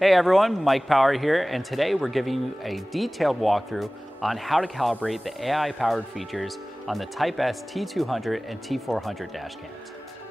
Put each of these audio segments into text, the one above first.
Hey everyone, Mike Power here, and today we're giving you a detailed walkthrough on how to calibrate the AI-powered features on the Type S T200 and T400 dashcams.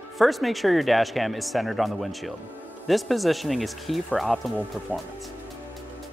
First, make sure your dashcam is centered on the windshield. This positioning is key for optimal performance.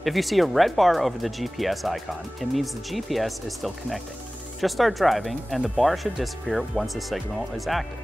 If you see a red bar over the GPS icon, it means the GPS is still connecting. Just start driving and the bar should disappear once the signal is active.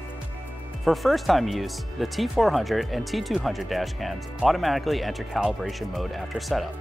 For first-time use, the T400 and T200 dashcams automatically enter calibration mode after setup.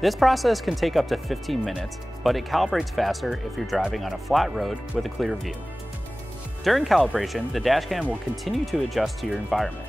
This process can take up to 15 minutes, but it calibrates faster if you're driving on a flat road with a clear view. During calibration, the dashcam will continue to adjust to your environment.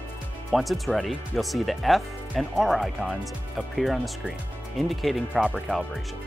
Once it's ready, you'll see the F and R icons appear on the screen, indicating proper calibration.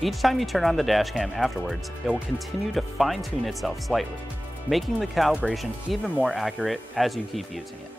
Each time you turn on the dashcam afterwards, it will continue to fine-tune itself slightly, making the calibration even more accurate as you keep using it.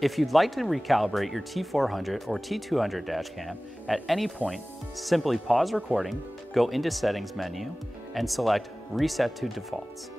If you'd like to recalibrate your T400 or T200 dashcam at any point, simply pause recording, go into Settings menu, and select Reset to Defaults.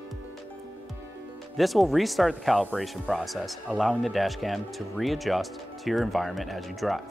This will restart the calibration process, allowing the dashcam to readjust to your environment as you drive.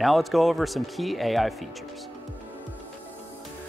Now let's go over some key AI features.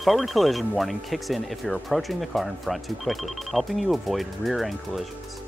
Forward collision warning kicks in if you're approaching the car in front too quickly, helping you avoid rear-end collisions.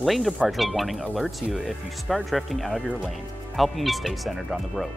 Lane departure warning alerts you if you start drifting out of your lane, helping you stay centered on the road.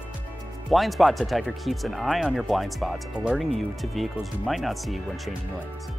Blind spot detector keeps an eye on your blind spots, alerting you to vehicles you might not see when changing lanes.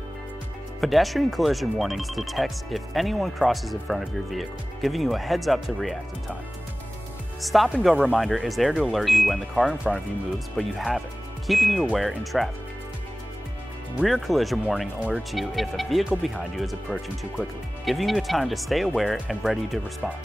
Pedestrian collision warnings detects if anyone crosses in front of your vehicle, giving you a heads up to react in time. Stop and go reminder is there to alert you when the car in front of you moves but you haven't keeping you aware in traffic. Rear collision warning alerts you if a vehicle behind you is approaching too quickly, giving you time to stay aware and ready to respond.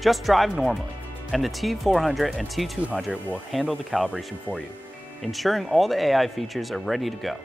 Just drive normally, and the T400 and T200 will handle the calibration for you, ensuring all the AI features are ready to go.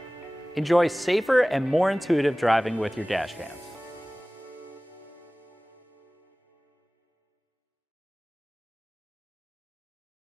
Enjoy safer and more intuitive driving with your dash dashcams.